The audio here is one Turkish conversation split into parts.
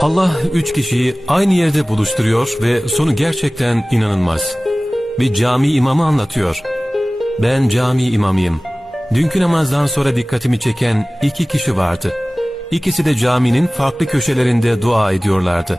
Allah üç kişiyi aynı yerde buluşturuyor ve sonu gerçekten inanılmaz. Bir cami imamı anlatıyor. Ben cami imamıyım. Dünkü namazdan sonra dikkatimi çeken iki kişi vardı. İkisi de caminin farklı köşelerinde dua ediyorlardı.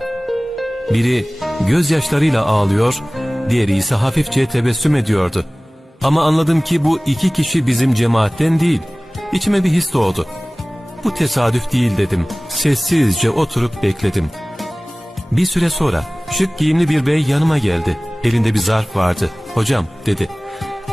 Biri gözyaşlarıyla ağlıyor, diğeri ise hafifçe tebessüm ediyordu. Ama anladım ki bu iki kişi bizim cemaatten değil. İçime bir his doğdu. Bu tesadüf değil dedim. Sessizce oturup bekledim. Bir süre sonra şık giyimli bir bey yanıma geldi. Elinde bir zarf vardı. Hocam dedi.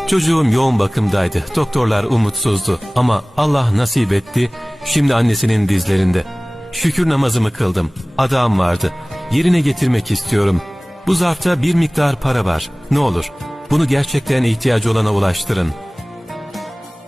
Çocuğum yoğun bakımdaydı. Doktorlar umutsuzdu. Ama Allah nasip etti. Şimdi annesinin dizlerinde. Şükür namazımı kıldım. Adam vardı. Yerine getirmek istiyorum. Bu zarfta bir miktar para var. Ne olur. Bunu gerçekten ihtiyacı olana ulaştırın.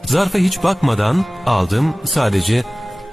Zarfa hiç bakmadan aldım sadece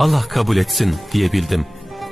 Allah kabul etsin diyebildim.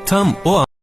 Tam o an